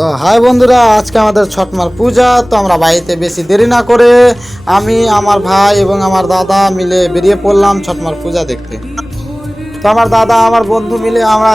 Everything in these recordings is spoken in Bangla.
তো হাই বন্ধুরা, আজকে আমাদের ছটমার পূজা, তো আমরা বাড়িতে বেশি দেরি না করে আমি, আমার ভাই এবং আমার দাদা মিলে বেরিয়ে পড়লাম ছটমার পূজা দেখতে। তো আমার দাদা, আমার বন্ধু মিলে আমরা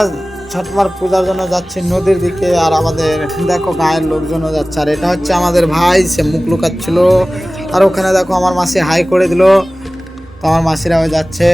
ছটমার পূজার জন্য যাচ্ছি নদীর দিকে, আর আমাদের, দেখো গায়ের লোকজনও যাচ্ছে, আর এটা হচ্ছে আমাদের ভাই, সে মুখ লুকাচ্ছিল, আর ওখানে দেখো আমার মাসি হাই করে দিল, তো আমার মাসিরাও যাচ্ছে,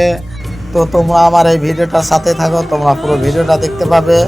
তো তোমরা আমার এই ভিডিওটার সাথে থাকো, তোমরা পুরো ভিডিওটা দেখতে পাবে।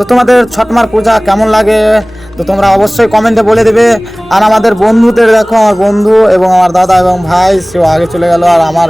তো তোমাদের ছটমার পূজা কেমন লাগে? তো তোমরা অবশ্যই কমেন্টে বলে দেবে। আর আমাদের বন্ধুদের দেখো, আমার বন্ধু এবং আমার দাদা এবং ভাই, সেও আগে চলে গেল। আর আমার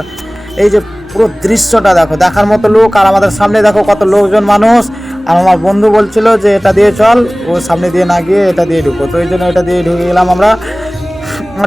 এই যে পুরো দৃশ্যটা দেখো, দেখার মতো লোক। আর আমাদের সামনে দেখো কত লোকজন মানুষ। আর আমার বন্ধু বলছিল যে, এটা দিয়ে চল। ও সামনে দিয়ে না গিয়ে এটা দিয়ে ঢুকো। তো এই জন্য এটা দিয়ে ঢুকে গেলাম আমরা।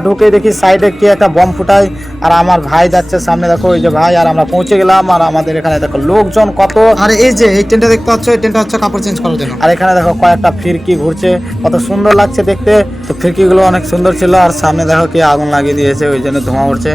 ঢুকে দেখি সাইডে কে একটা বম ফুটাই আর আমার ভাই যাচ্ছে সামনে দেখো ওই যে ভাই আর আমরা পৌঁছে গেলাম আর আমাদের এখানে দেখো লোকজন কত। আর এই যে এই টেন্টটা দেখতে পাচ্ছ এই টেন্টটা হচ্ছে কাপড় চেঞ্জ করার জন্য। আর এখানে দেখো কয়েকটা ফিরকি ঘুরছে কত সুন্দর লাগছে দেখতে। তো ফিরকিগুলো অনেক সুন্দর ছিল আর সামনে দেখো কি আগুন লাগিয়ে দিয়েছে ওই জন্য ধোঁয়া উঠছে।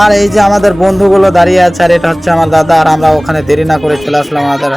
আর এই যে আমাদের বন্ধুগুলো দাঁড়িয়ে আছে আর এটা হচ্ছে আমার দাদা আর আমরা ওখানে দেরি না করে চলে আসলাম আমাদের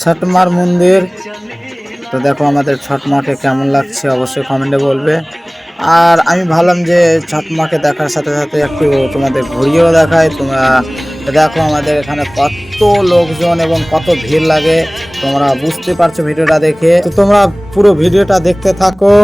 ছটমার মন্দির। তো দেখো আমাদের ছট মাকে কেমন লাগছে অবশ্যই কমেন্টে বলবে। আর আমি ভাবলাম যে ছট দেখার সাথে সাথে একটু তোমাদের ঘুরিয়েও দেখায় তোমরা দেখো আমাদের এখানে কত লোকজন এবং কত ভিড় লাগে। তোমরা বুঝতে পারছ ভিডিওটা দেখে। তো তোমরা পুরো ভিডিওটা দেখতে থাকো।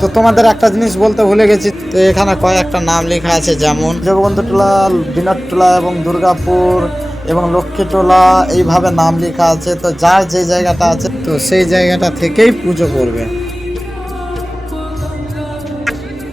তো তোমাদের একটা জিনিস বলতে ভুলে গেছি। তো এখানে কয়েকটা নাম লেখা আছে যেমন জগবন্ধুটোলা বিনাটটোলা এবং দুর্গাপুর এবং লক্ষ্মীটোলা এইভাবে নাম লেখা আছে। তো যার যে জায়গাটা আছে তো সেই জায়গাটা থেকেই পুজো করবে।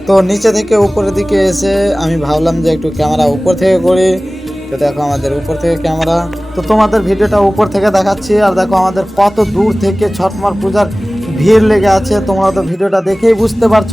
তো নিচে থেকে উপরের দিকে এসে আমি ভাবলাম যে একটু ক্যামেরা উপর থেকে করি। তো দেখো আমাদের উপর থেকে ক্যামেরা। তো তোমাদের ভিডিওটা উপর থেকে দেখাচ্ছি, আর দেখো আমাদের কত দূর থেকে ছটমার পূজার ভিড় লেগে আছে, তোমরা তো ভিডিওটা দেখেই বুঝতে পারছ।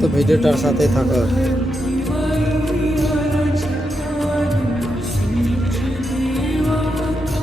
তো ভিডিওটার সাথেই থাকো।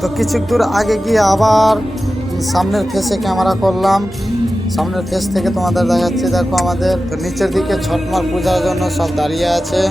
তো কিছু দূর আগে গিয়ে আবার সামনের ফেসে ক্যামেরা করলাম। সামনের ফেস থেকে তোমাদের দেখাচ্ছি, দেখো আমাদের নিচের দিকে ছটমার পূজার জন্য সব দাঁড়িয়ে আছে।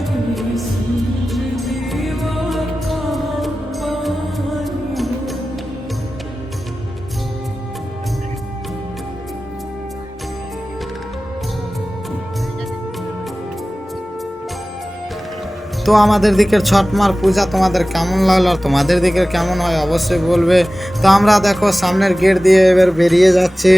তো আমাদের দিকের ছটমার পূজা তোমাদের কেমন লাগল আর তোমাদের দিকের কেমন হয় অবশ্যই বলবে। তো আমরা দেখো সামনের গেট দিয়ে এবার বেরিয়ে যাচ্ছি।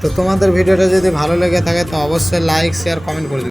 তো তোমাদের ভিডিওটা যদি ভালো লেগে থাকে তো অবশ্যই লাইক শেয়ার কমেন্ট করে